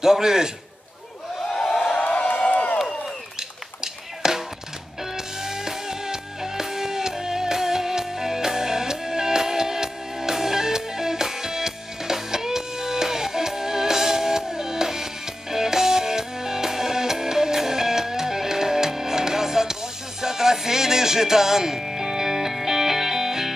Добрый вечер. Когда закончился трофейный жетан,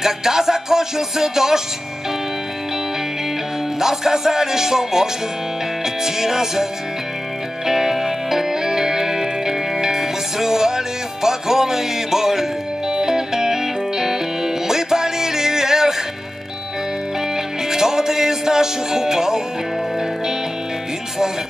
когда закончился дождь, нам сказали, что можно идти назад. Мы срывали погоны и боль, мы полили вверх, и кто-то из наших упал. Инфаркт.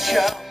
show.